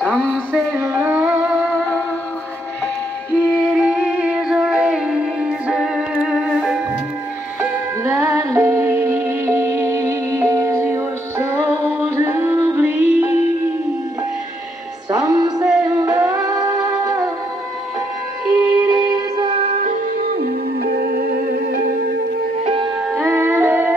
Some say love.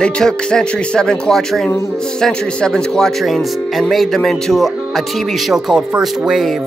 They took Century 7 quatrains, Century 7's quatrains and made them into a TV show called First Wave.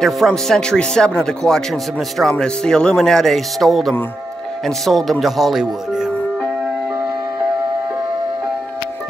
They're from Century 7 of the quatrains of Nostradamus. The Illuminati stole them and sold them to Hollywood.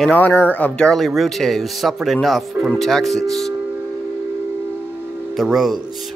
In honor of Darlie Routier, who suffered enough from Texas. The Rose.